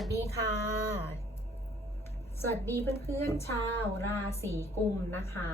วัสดีค่ะ สวัสดีเพื่อนๆชาวราศีกุมนะคะ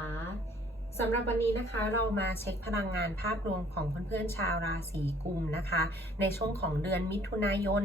สำหรับวันนี้นะคะเรามาเช็คพลังงานภาพรวมของเพื่อนๆชาวราศีกุมนะคะ ในช่วงของเดือนมิถุนายน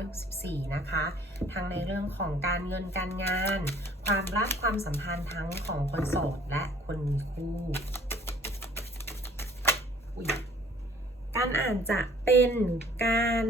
2564 นะคะทั้งในเรื่องของการเงินการงาน ความรักความสัมพันธ์ทั้งของคนโสดและคนมีคู่อุ๊ย การอ่านจะเป็นการ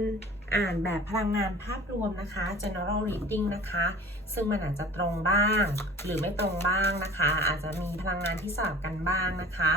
อ่านแบบพลังงานภาพรวมนะคะ general reading นะคะ ซึ่งมันอาจจะตรงบ้าง หรือไม่ตรงบ้างนะคะ อาจจะมีพลังงานที่สลับกันบ้างนะคะ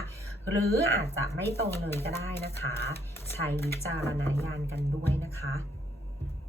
หรืออาจจะไม่ตรงเลยก็ได้นะคะ ใช้วิจารณญาณกันด้วยนะคะ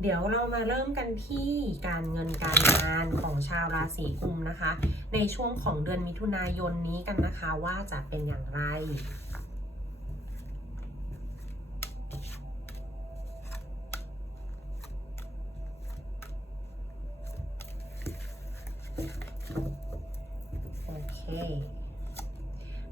เดี๋ยวเรามาเริ่มกันที่การเงินการงานของชาวราศีกุมนะคะ ในช่วงของเดือนมิถุนายนนี้กันนะคะว่าจะเป็นอย่างไร โอเค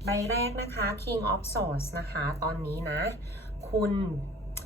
ใบ แรกนะคะ King of Swords นะคะ ตอนนี้นะ คุณ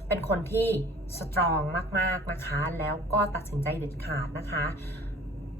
เป็นคนที่สตรองมากๆนะคะ แล้วก็ตัดสินใจเด็ดขาดนะคะ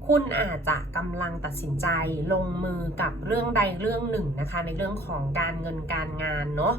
คุณอาจจะกำลังตัดสินใจลงมือกับเรื่องใดเรื่องหนึ่งนะคะ ในเรื่องของการเงินการงานเนาะ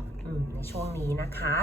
ในช่วงนี้นะคะ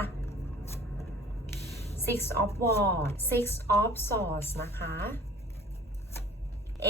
Six of Wands Six of Swords นะคะ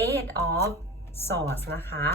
Eight of Swords นะคะ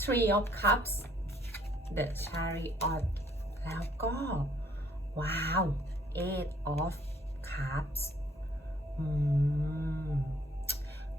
Three of Cups The Chariot แล้วก็ ว้าว Eight of Cups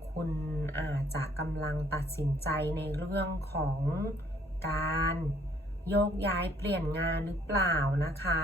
คุณอาจจะกำลังตัดสินใจในเรื่องของการโยกย้ายเปลี่ยนงานหรือเปล่านะคะ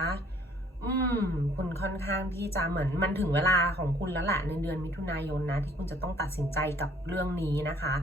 อืม คุณค่อนข้างที่จะเหมือนมันถึงเวลาของคุณแล้วแหละในเดือนมิถุนายนนะ ที่คุณจะต้องตัดสินใจกับเรื่องนี้นะคะ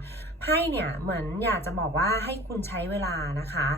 ไพ่เนี่ยเหมือนอยากจะบอกว่าให้คุณใช้เวลานะคะ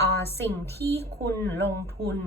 อ่อสิ่งที่คุณลงทุน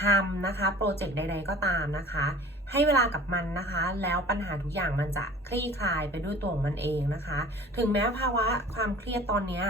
ทำนะคะโปรเจกต์ใด ๆ ก็ตามนะคะ ให้เวลากับมันนะคะ แล้วปัญหาทุกอย่างมันจะคลี่คลายไปด้วยตัวของมันเองนะคะ ถึงแม้ภาวะความเครียดตอนนี้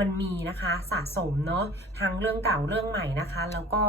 มันมีนะคะสะสมเนาะทั้งเรื่องเก่าเรื่องใหม่นะคะ แล้วก็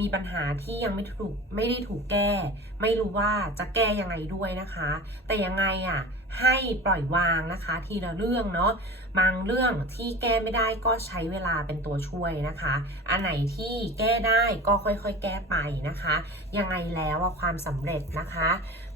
มีปัญหาที่ยังไม่ถูกไม่ได้ถูกแก้ ไม่รู้ว่าจะแก้ยังไงด้วยนะคะ แต่ยังไงอะให้ปล่อยวางนะคะ ทีละเรื่องเนาะบางเรื่องที่แก้ไม่ได้ก็ใช้เวลาเป็นตัวช่วยนะคะ อันไหนที่แก้ได้ก็ค่อยๆ แก้ไปนะคะ ยังไงแล้วความสำเร็จนะคะ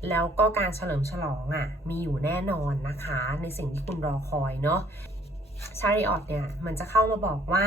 แล้วก็การเฉลิมฉลองอะมีอยู่แน่นอนนะคะ ในสิ่งที่คุณรอคอยเนาะชาริออตเนี่ยมันจะเข้ามาบอกว่า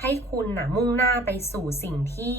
ให้คุณน่ะมุ่งหน้าไปสู่สิ่งที่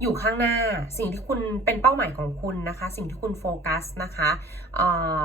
อยู่ข้างหน้า สิ่งที่คุณเป็นเป้าหมายของคุณนะคะ สิ่งที่คุณโฟกัสนะคะเอ่อ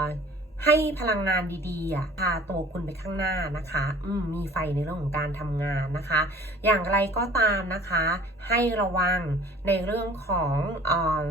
ให้พลังงานดีๆอะพาตัวคุณไปข้างหน้านะคะอืมมีไฟในเรื่องของการทำงานนะคะ อย่างไรก็ตามนะคะ ให้ระวังในเรื่องของออ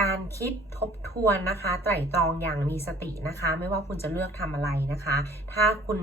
การคิดทบทวนนะคะ ไตร่ตรองอย่างมีสตินะคะ ไม่ว่าคุณจะเลือกทำอะไรนะคะ ถ้าคุณ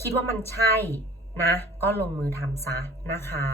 คิดว่ามันใช่นะ ก็ลงมือทำซะนะคะ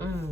อืม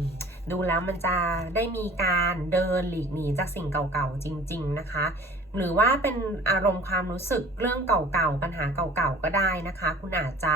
ดูแล้วมันจะได้มีการเดินหลีกหนีจากสิ่งเก่าๆจริง ๆ นะคะ หรือว่าเป็นอารมณ์ความรู้สึกเรื่องเก่าๆ ปัญหาเก่าๆ ก็ได้นะคะ คุณอาจจะ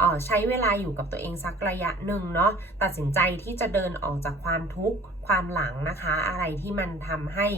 ออใช้เวลาอยู่กับตัวเองสักระยะหนึ่งเนาะ ตัดสินใจที่จะเดินออกจากความทุกข์ความหลังนะคะ อะไรที่มันทำให้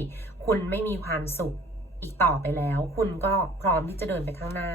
คุณไม่มีความสุขอีกต่อไปแล้ว คุณก็พร้อมที่จะเดินไปข้างหน้า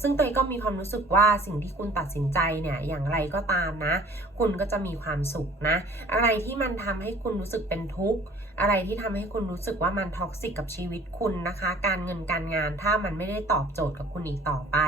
ซึ่งเตยก็มีความรู้สึกว่าสิ่งที่คุณตัดสินใจเนี่ยอย่างไรก็ตามนะ คุณก็จะมีความสุขนะ อะไรที่มันทำให้คุณรู้สึกเป็นทุกข์ อะไรที่ทำให้คุณรู้สึกว่ามันท็อกซิกกับชีวิตคุณนะคะ การเงินการงานถ้ามันไม่ได้ตอบโจทย์กับคุณอีกต่อไป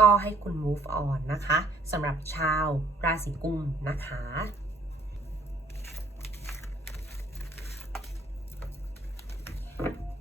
ก็ให้คุณ move on นะคะสำหรับชาวราศีกุมนะคะ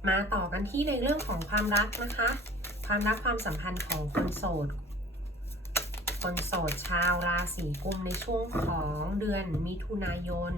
มาต่อกันที่ในเรื่องของความรักนะคะ ความรักความสัมพันธ์ของคนโสด คนโสดชาวราศีกุมในช่วงของเดือนมิถุนายน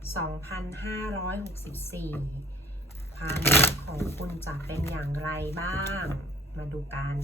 2564 ความรักของคุณจะเป็นอย่างไรบ้าง มาดูกัน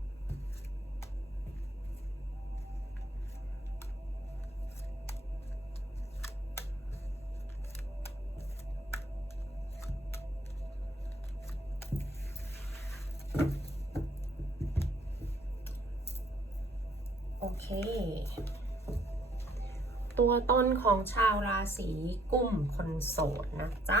ตัวต้นของชาวราศีกุมคนโสดนะจ๊ะ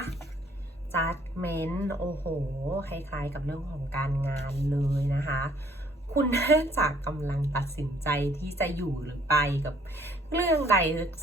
จัดเมนโอ้โห คล้ายๆกับเรื่องของการงานเลยนะคะ คุณน่าจะกำลังตัดสินใจที่จะอยู่หรือไปกับเรื่องใด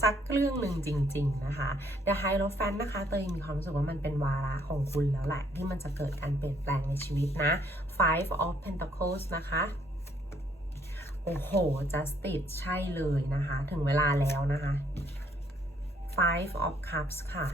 สักเรื่องหนึ่งจริง ๆ นะคะ The High แฟนนะคะ เตยมีความรู้สึกว่ามันเป็นวาระของคุณแล้วแหละ ที่มันจะเกิดการเปลี่ยนแปลงในชีวิตนะ Five of Pentacles นะคะ โอ้โห Justice ใช่เลยนะคะ ถึงเวลาแล้วนะคะ Five of Cups ค่ะ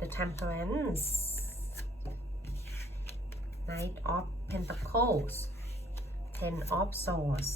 The Temperance Knight of Pentacles Ten of Swords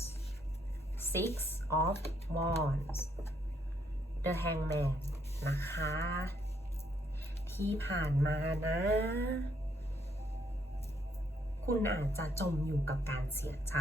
Six of Wands The Hangman นะคะ ที่ผ่านมานะคุณอาจจะจมอยู่กับการเสียใจ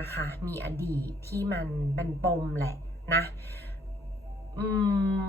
นะคะ มีอดีตที่มันเป็นปมแหละนะ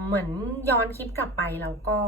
เหมือนย้อนคิดกลับไปแล้วก็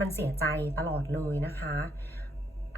มันเสียใจตลอดเลยนะคะ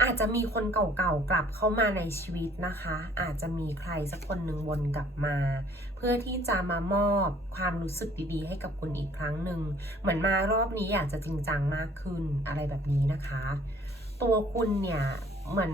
อาจจะมีคนเก่าๆกลับเข้ามาในชีวิตนะคะ อาจจะมีใครสักคนหนึ่งวนกลับมา เพื่อที่จะมามอบความรู้สึกดีๆ ให้กับคุณอีกครั้งหนึ่งเหมือนมารอบนี้อยากจะจริงจังมากขึ้นอะไรแบบนี้นะคะ ตัวคุณเนี่ยเหมือน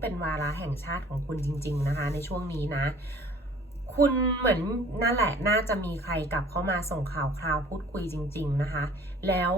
เป็นวาระแห่งชาติของคุณจริง ๆ นะคะ ในช่วงนี้นะ คุณเหมือนนั่นแหละน่าจะมีใครกลับเข้ามาส่งข่าวคราวพูดคุยจริง ๆ นะคะ แล้ว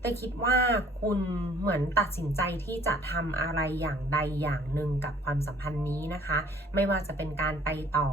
แต่คิดว่าคุณเหมือนตัดสินใจที่จะทำอะไรอย่างใดอย่างหนึ่งกับความสัมพันธ์นี้นะคะ ไม่ว่าจะเป็นการไปต่อ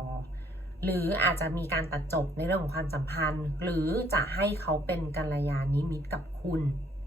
หรืออาจจะมีการตัดจบในเรื่องของความสัมพันธ์ หรือจะให้เขาเป็นกัลยาณมิตรกับคุณ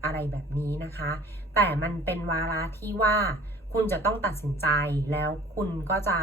อะไรแบบนี้นะคะ แต่มันเป็นวาระที่ว่า คุณจะต้องตัดสินใจแล้วคุณก็จะ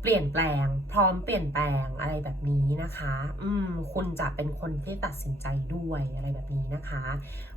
เปลี่ยนแปลง พร้อมเปลี่ยนแปลงอะไรแบบนี้นะคะ อืม คุณจะเป็นคนที่ตัดสินใจด้วยอะไรแบบนี้นะคะ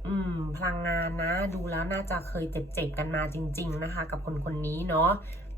อืม พลังงานนะ ดูแล้วน่าจะเคยเจ็บๆกันมาจริง ๆ นะคะ กับคนคนนี้เนาะ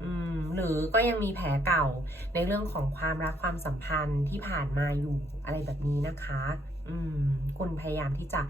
อืม หรือก็ยังมีแผลเก่าในเรื่องของความรักความสัมพันธ์ที่ผ่านมาอยู่อะไรแบบนี้นะคะ อืม คุณพยายามที่จะ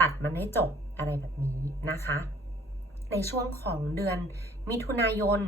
ตัดมันให้จบอะไรแบบนี้นะคะ ในช่วงของเดือน มิถุนายน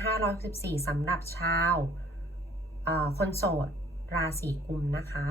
2514สำหรับชาวอ่อคนโสดราศีกุมนะคะ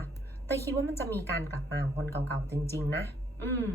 แต่คิดว่ามันจะมีการกลับมาของคนเก่าๆจริง ๆ นะ อืม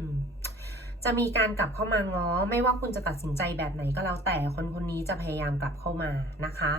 จะมีการกลับเข้ามาง้อ ไม่ว่าคุณจะตัดสินใจแบบไหนก็แล้วแต่คนคนนี้จะพยายามกลับเข้ามานะคะ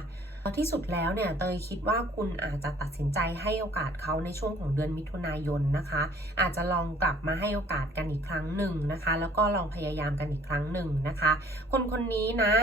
ที่สุดแล้วเนี่ยเตยคิดว่าคุณอาจจะตัดสินใจให้โอกาสเขาในช่วงของเดือนมิถุนายนนะคะ อาจจะลองกลับมาให้โอกาสกันอีกครั้งหนึ่งนะคะ แล้วก็ลองพยายามกันอีกครั้งหนึ่งนะคะ คนคนนี้นะ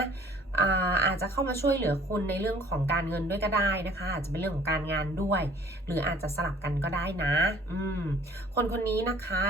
อาจจะเข้ามาช่วยเหลือคุณในเรื่องของการเงินด้วยก็ได้นะคะ อาจจะเป็นเรื่องของการงานด้วย หรืออาจจะสลับกันก็ได้นะ อืม คนคนนี้นะคะ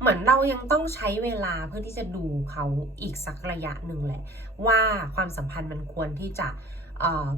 เหมือนเรายังต้องใช้เวลาเพื่อที่จะดูเขาอีกสักระยะหนึ่งแหละ ว่าความสัมพันธ์มันควรที่จะ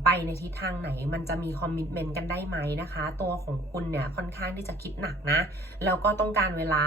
ไปในทิศทางไหนมันจะมีคอมมิชเมนต์กันได้ไหมนะคะ ตัวของคุณเนี่ยค่อนข้างที่จะคิดหนักนะ แล้วก็ต้องการเวลา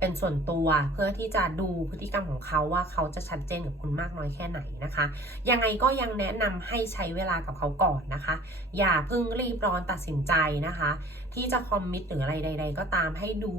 เป็นส่วนตัวเพื่อที่จะดูพฤติกรรมของเขาว่าเขาจะชัดเจนกับคุณมากน้อยแค่ไหนนะคะ ยังไงก็ยังแนะนำให้ใช้เวลากับเขาก่อนนะคะ อย่าเพิ่งรีบร้อนตัดสินใจนะคะที่จะคอมมิตหรืออะไรใด ๆ ก็ตามให้ดู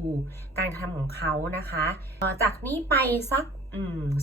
การทำของเขานะคะจากนี้ไปสัก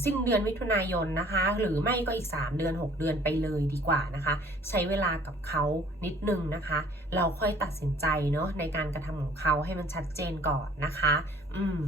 สิ้นเดือนมิถุนายนนะคะ หรือไม่ก็อีก 3 เดือน 6 เดือนไปเลยดีกว่านะคะ ใช้เวลากับเขานิดนึงนะคะ เราค่อยตัดสินใจเนาะในการกระทำของเขาให้มันชัดเจนก่อนนะคะ อืม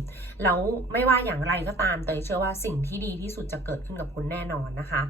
แล้วไม่ว่าอย่างไรก็ตามเตยเชื่อว่าสิ่งที่ดีที่สุดจะเกิดขึ้นกับคุณแน่นอนนะคะ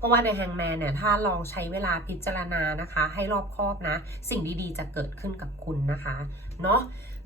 เพราะว่าในแฮงแมนเนี่ยถ้าลองใช้เวลาพิจารณานะคะ ให้รอบคอบนะ สิ่งดีๆ จะเกิดขึ้นกับคุณนะคะเนาะ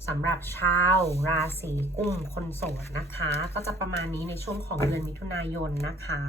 สำหรับชาวราศีกุมคนโสดนะคะ ก็จะประมาณนี้ในช่วงของเดือนมิถุนายนนะคะ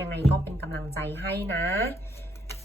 ยังไงก็เป็นกำลังใจให้นะ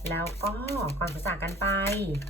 แล้วก็ก่อนจะจากกันไป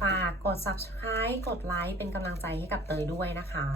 ฝากกด subscribe กดไลค์เป็นกำลังใจให้กับเตยด้วยนะคะ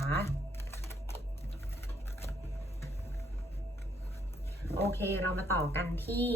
โอเค เรามาต่อกันที่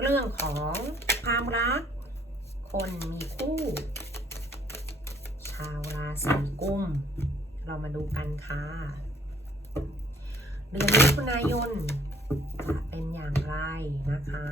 เรื่องของความรัก คนมีคู่ ชาวราศีกุม เรามาดูกันค่ะ เดือนมิถุนายนจะเป็นอย่างไรนะคะ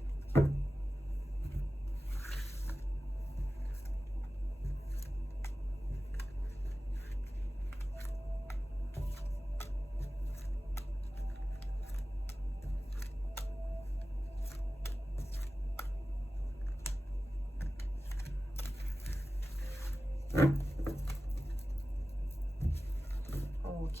โอเค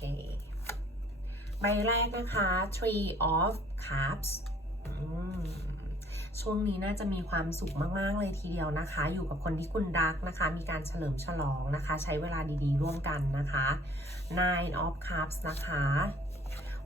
ใบแรกนะคะ Tree of Cups ช่วงนี้น่าจะมีความสุขมาก ๆ เลยทีเดียวนะคะ อยู่กับคนที่คุณรักนะคะ มีการเฉลิมฉลองนะคะ ใช้เวลาดีๆ ร่วมกันนะคะ Nine of Cups นะคะ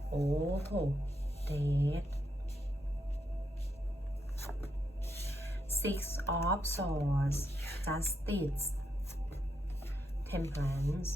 โอ้โห เดท Six of Swords Justice Temperance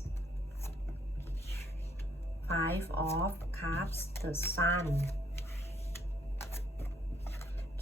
Five of Cups the Sun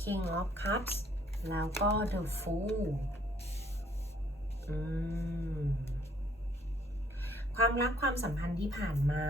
King of Cups แล้วก็ The Fool ความรักความสัมพันธ์ที่ผ่านมา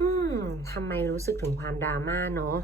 อืมทำไมรู้สึกถึงความดราม่าเนาะ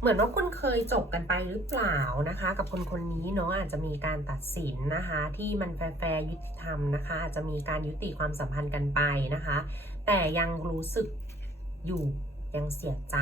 เหมือนว่าคุณเคยจบกันไปหรือเปล่านะคะ กับคนคนนี้เนาะอาจจะมีการตัดสินนะคะ ที่มันแฟร์ยุติธรรมนะคะ อาจจะมีการยุติความสัมพันธ์กันไปนะคะ แต่ยังรู้สึกอยู่ยังเสียใจ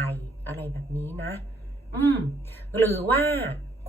อะไรแบบนี้นะ อืม หรือว่า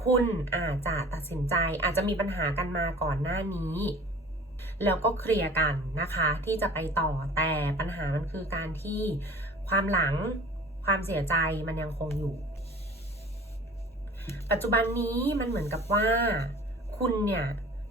คุณอาจจะตัดสินใจอาจจะมีปัญหากันมาก่อนหน้านี้แล้วก็เคลียร์กันนะคะที่จะไปต่อแต่ปัญหามันคือการที่ความหลังความเสียใจมันยังคงอยู่ ปัจจุบันนี้มันเหมือนกับว่า คุณเนี่ย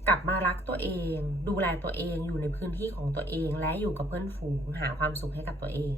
กลับมารักตัวเอง ดูแลตัวเองอยู่ในพื้นที่ของตัวเอง และอยู่กับเพื่อนฝูงหาความสุขให้กับตัวเอง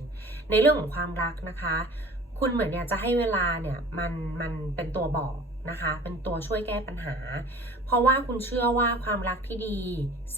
ในเรื่องของความรักนะคะ คุณเหมือนเนี่ยจะให้เวลาเนี่ยมันมันเป็นตัวบอกนะคะ เป็นตัวช่วยแก้ปัญหา เพราะว่าคุณเชื่อว่าความรักที่ดี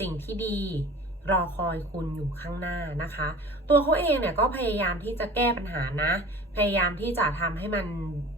สิ่งที่ดี รอคอยคุณอยู่ข้างหน้านะคะ ตัวเขาเองเนี่ยก็พยายามที่จะแก้ปัญหานะ พยายามที่จะทำให้มัน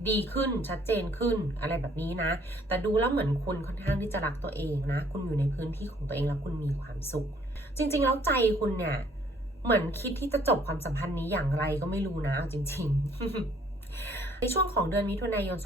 ดีขึ้นชัดเจนขึ้นอะไรแบบนี้นะ แต่ดูแล้วเหมือนคุณค่อนข้างที่จะรักตัวเองนะ คุณอยู่ในพื้นที่ของตัวเองแล้วคุณมีความสุข จริง ๆ แล้วใจคุณเนี่ยเหมือนคิดที่จะจบความสัมพันธ์นี้อย่างไรก็ไม่รู้นะจริง ๆในช่วงของเดือนมิถุนายน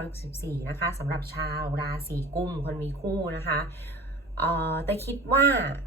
2564 นะคะสำหรับชาวราศีกุมคนมีคู่นะคะ แต่คิดว่า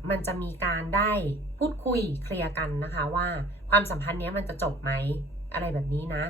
มันจะมีการได้พูดคุยเคลียร์กันนะคะว่าความสัมพันธ์เนี้ยมันจะจบไหมอะไรแบบนี้นะ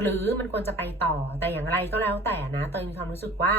หรือมันควรจะไปต่อแต่อย่างไรก็แล้วแต่นะเตยมีความรู้สึกว่า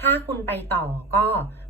ถ้าคุณไปต่อก็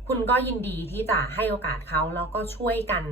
คุณก็ยินดีที่จะให้โอกาสเขาแล้วก็ช่วยกัน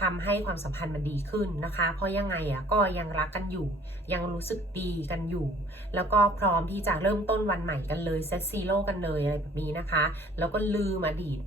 ทำให้ความสัมพันธ์มันดีขึ้นนะคะ เพราะยังไงอะก็ยังรักกันอยู่ ยังรู้สึกดีกันอยู่ แล้วก็พร้อมที่จะเริ่มต้นวันใหม่กันเลยเซตซีโร่กันเลยอะไรแบบนี้นะคะ แล้วก็ลืมอดีต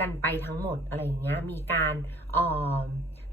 กันไปทั้งหมดอะไรอย่างเงี้ย มีการเอ่อ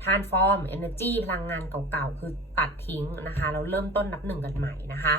transform energy พลังงานเก่าๆ คือตัดทิ้งนะคะแล้วเริ่มต้นนับหนึ่งกันใหม่นะคะ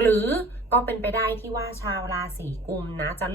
หรือก็เป็นไปได้ที่ว่าชาวราศีกุมนะ จะ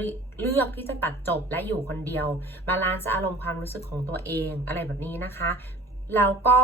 เลือกที่จะตัดจบและอยู่คนเดียว บาลานซ์อารมณ์ความรู้สึกของตัวเองอะไรแบบนี้นะคะ แล้วก็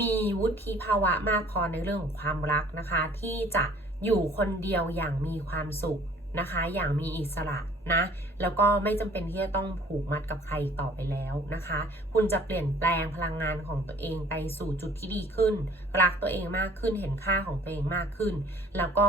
มีวุฒิภาวะมากพอในเรื่องของความรักนะคะ ที่จะอยู่คนเดียวอย่างมีความสุข นะคะ อย่างมีอิสระนะ แล้วก็ไม่จำเป็นที่จะต้องผูกมัดกับใครต่อไปแล้วนะคะ คุณจะเปลี่ยนแปลงพลังงานของตัวเองไปสู่จุดที่ดีขึ้น รักตัวเองมากขึ้น เห็นค่าของตัวเองมากขึ้น แล้วก็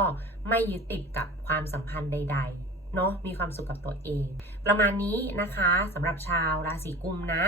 ไม่ยึดติดกับความสัมพันธ์ใด ๆเนาะมีความสุขกับตัวเอง ประมาณนี้นะคะสำหรับชาวราศีกุมนะ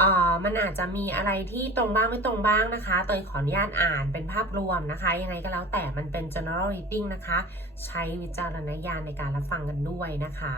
เอ่อมันอาจจะมีอะไรที่ตรงบ้างไม่ตรงบ้างนะคะเตยขออนุญาตอ่านเป็นภาพรวมนะคะ ยังไงก็แล้วแต่มันเป็น general reading นะคะ ใช้วิจารณญาณในการรับฟังกันด้วยนะคะ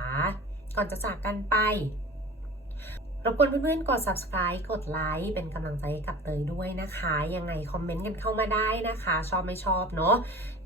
ก่อนจะจากกันไปรบกวนเพื่อนๆ กด subscribe กดไลค์เป็นกำลังใจกับเตยด้วยนะคะ ยังไงคอมเมนต์กันเข้ามาได้นะคะ ชอบไม่ชอบเนาะ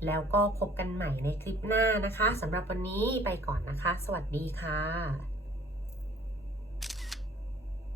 แล้วก็พบกันใหม่ในคลิปหน้านะคะสำหรับวันนี้ไปก่อนนะคะ สวัสดีค่ะ